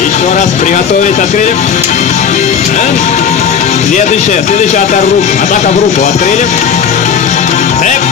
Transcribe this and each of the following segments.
Еще раз приготовились, открыли. Следующая, следующая атака, руку, атака в руку. Открыли. Эп.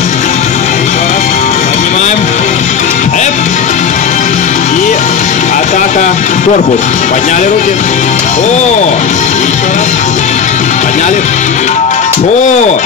Еще раз. Поднимаем. Эп. И атака в корпус. Подняли руки. О! Еще раз. Подняли. О!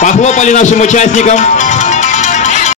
Похлопали нашим участникам.